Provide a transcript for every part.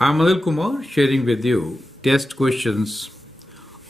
I'm Anil Kumar sharing with you test questions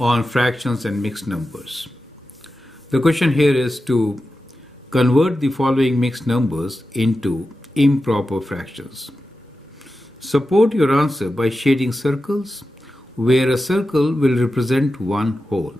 on fractions and mixed numbers. The question here is to convert the following mixed numbers into improper fractions. Support your answer by shading circles where a circle will represent one whole.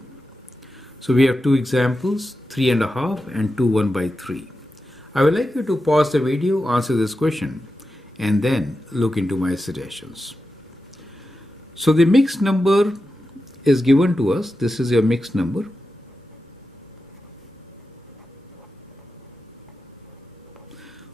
So we have two examples, three and a half and two one by three. I would like you to pause the video, answer this question, and then look into my suggestions. So the mixed number is given to us. This is your mixed number.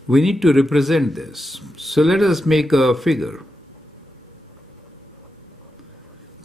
We need to represent this. So let us make a figure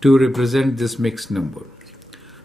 to represent this mixed number.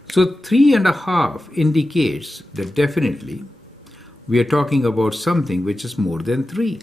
So three and a half indicates that definitely we are talking about something which is more than 3.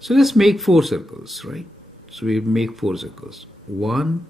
So let's make four circles, right? So we make four circles. One,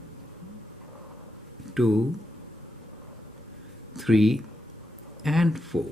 two, three, and 4.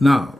Now,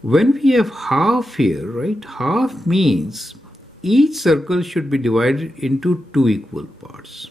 when we have half here, right, half means each circle should be divided into two equal parts.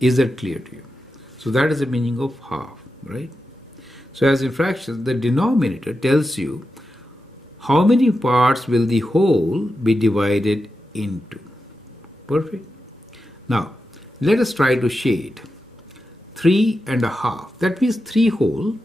Is that clear to you? So that is the meaning of half, right? So as in fractions, the denominator tells you how many parts will the whole be divided into. Perfect. Now, let us try to shade three and a half. That means three whole,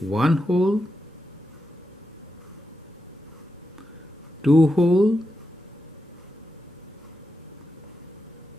one whole, two whole,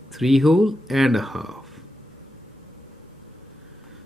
three whole and a half.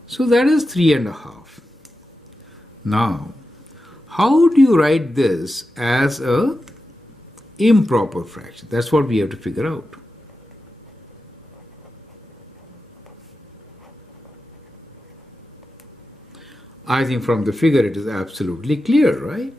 So that is three and a half. Now, how do you write this as a improper fraction? That's what we have to figure out. I think from the figure it is absolutely clear, right?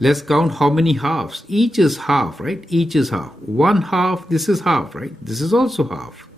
Let's count how many halves. Each is half, right? Each is half. One half, this is half, right? This is also half.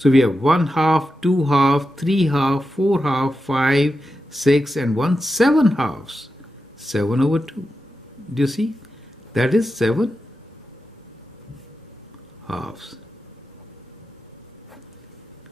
So we have one half, two half, three half, four half, five, six, and one, seven halves. Seven over two. Do you see? That is seven halves.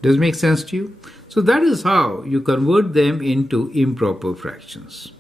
Does it make sense to you? So that is how you convert them into improper fractions.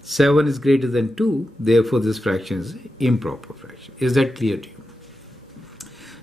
7 is greater than 2, therefore this fraction is improper fraction. Is that clear to you?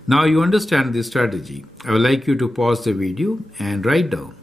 Now you understand this strategy. I would like you to pause the video and write down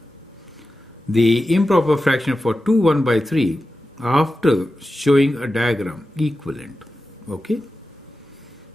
the improper fraction for 2 1 by 3 after showing a diagram equivalent. Okay?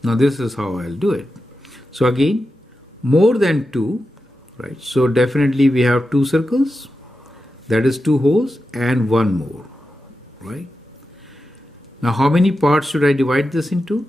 Now this is how I'll do it. So again, more than 2, right? So definitely we have two circles, that is two wholes and one more right? Now how many parts should I divide this into?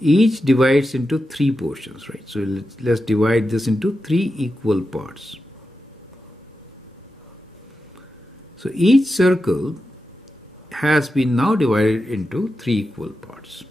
Each divides into three portions, right? So let's, let's divide this into three equal parts. So each circle has been now divided into three equal parts.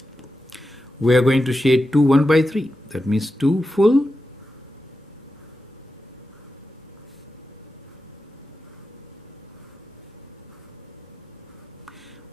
We are going to shade 2 1 by 3. That means 2 full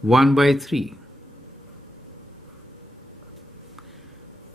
1 by 3.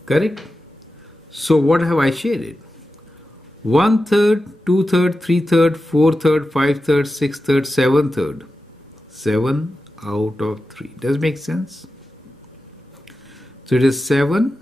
Correct? So what have I shaded? 1 third, 2 third, 3 third, 4 third, 5 third, 6 third, 7 7 out of 3. Does make sense? So it is 7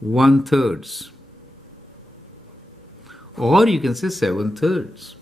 1 thirds. Or you can say 7 thirds.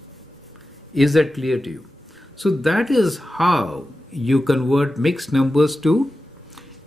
Is that clear to you? So that is how you convert mixed numbers to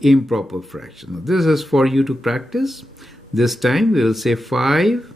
improper fraction. This is for you to practice. This time we will say 5,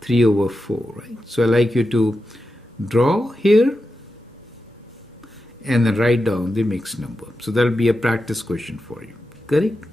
3 over 4, right? So I like you to draw here and then write down the mixed number. So that will be a practice question for you, correct?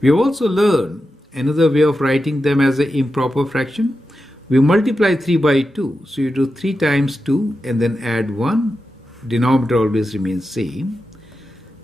We also learned another way of writing them as an improper fraction. We multiply 3 by 2. So you do 3 times 2 and then add 1. Denominator always remains same.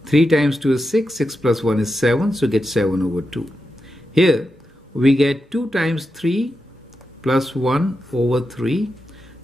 3 times 2 is 6. 6 plus 1 is 7. So get 7 over 2. Here we get 2 times 3 plus 1 over 3.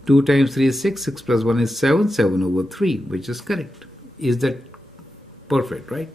2 times 3 is 6, 6 plus 1 is 7, 7 over 3, which is correct. Is that perfect, right?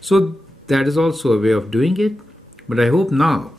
So that is also a way of doing it. But I hope now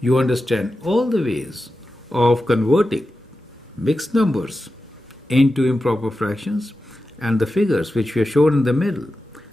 you understand all the ways of converting mixed numbers into improper fractions and the figures which we are shown in the middle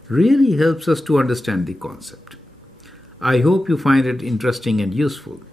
really helps us to understand the concept. I hope you find it interesting and useful.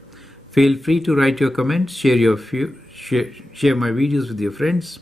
Feel free to write your comments, share your share, share my videos with your friends,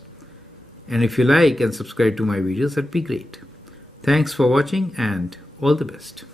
and if you like and subscribe to my videos, that'd be great. Thanks for watching and all the best.